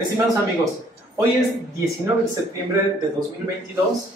Estimados amigos, hoy es 19 de septiembre de 2022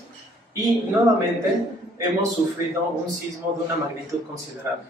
y nuevamente hemos sufrido un sismo de una magnitud considerable.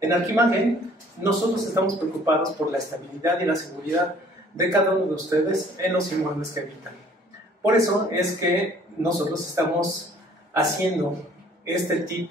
En Arquimagen, nosotros estamos preocupados por la estabilidad y la seguridad de cada uno de ustedes en los inmuebles que habitan. Por eso es que nosotros estamos haciendo este tip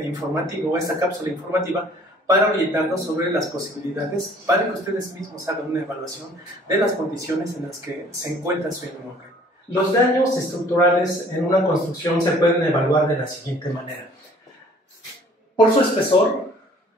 informativo, esta cápsula informativa, para orientarnos sobre las posibilidades para que ustedes mismos hagan una evaluación de las condiciones en las que se encuentra su inmueble. Los daños estructurales en una construcción se pueden evaluar de la siguiente manera. Por su espesor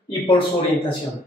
y por su orientación.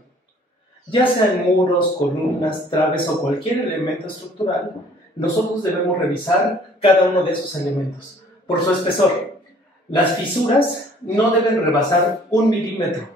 Ya sea en muros, columnas, traves o cualquier elemento estructural, nosotros debemos revisar cada uno de esos elementos. Por su espesor, las fisuras no deben rebasar un milímetro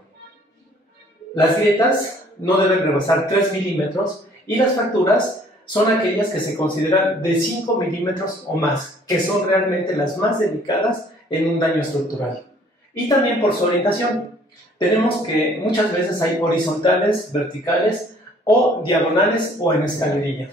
las grietas no deben rebasar 3 milímetros y las fracturas son aquellas que se consideran de 5 milímetros o más, que son realmente las más delicadas en un daño estructural. Y también por su orientación. Tenemos que muchas veces hay horizontales, verticales o diagonales o en escalerilla.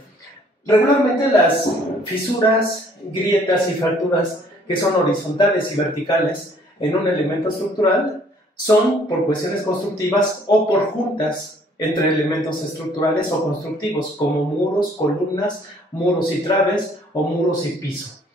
Regularmente las fisuras, grietas y fracturas que son horizontales y verticales en un elemento estructural son por cuestiones constructivas o por juntas entre elementos estructurales o constructivos, como muros, columnas, muros y traves o muros y piso.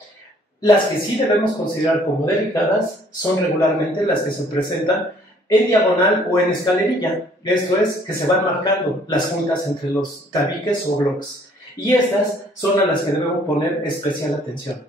Las que sí debemos considerar como delicadas son regularmente las que se presentan en diagonal o en escalerilla. Esto es, que se van marcando las juntas entre los tabiques o bloques. Y estas son a las que debemos poner especial atención.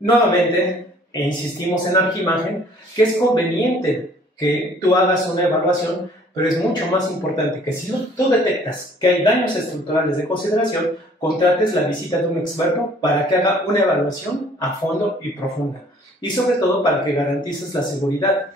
Nuevamente, e insistimos en arquimagen, que es conveniente que tú hagas una evaluación, pero es mucho más importante que si tú detectas que hay daños estructurales de consideración, contrates la visita de un experto para que haga una evaluación a fondo y profunda. Y sobre todo para que garantices la seguridad.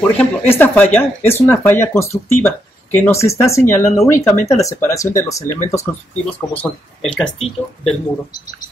Por ejemplo, esta falla es una falla constructiva que nos está señalando únicamente la separación de los elementos constructivos como son el castillo del muro.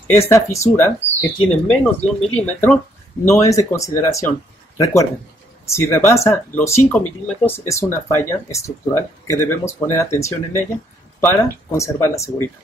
Esta fisura, que tiene menos de un milímetro, no es de consideración. Recuerden, si rebasa los 5 milímetros es una falla estructural que debemos poner atención en ella para conservar la seguridad.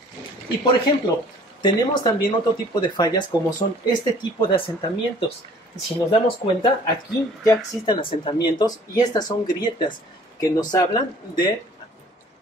Y por ejemplo, tenemos también otro tipo de fallas como son este tipo de asentamientos. Si nos damos cuenta, aquí ya existen asentamientos y estas son grietas que nos hablan de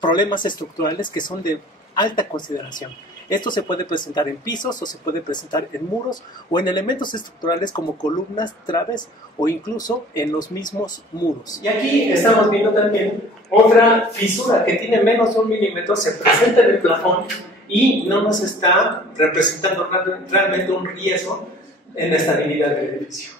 problemas estructurales que son de alta consideración. Esto se puede presentar en pisos o se puede presentar en muros o en elementos estructurales como columnas, traves o incluso en los mismos muros. Y aquí estamos viendo también otra fisura que tiene menos de un milímetro, se presenta en el plafón y no nos está representando realmente un riesgo en la estabilidad del edificio.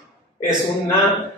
Es una,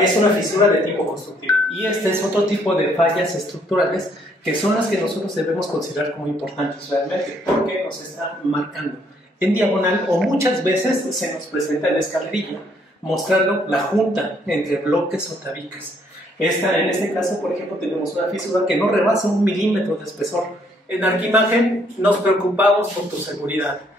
es una fisura de tipo constructivo. Y este es otro tipo de fallas estructurales que son las que nosotros debemos considerar como importantes realmente, porque nos están marcando en diagonal o muchas veces se nos presenta en escalerilla, mostrando la junta entre bloques o tabiques. Esta, en este caso, por ejemplo, tenemos una fisura que no rebasa un milímetro de espesor. En Arquimagen nos preocupamos por tu seguridad,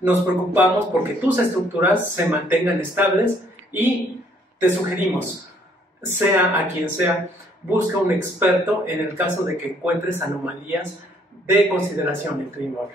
nos preocupamos porque tus estructuras se mantengan estables y te sugerimos, sea a quien sea, busca un experto en el caso de que encuentres anomalías de consideración en tu inmueble.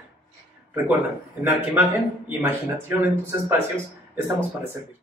Recuerda, en Arquimagen, imaginación en tus espacios, estamos para servir.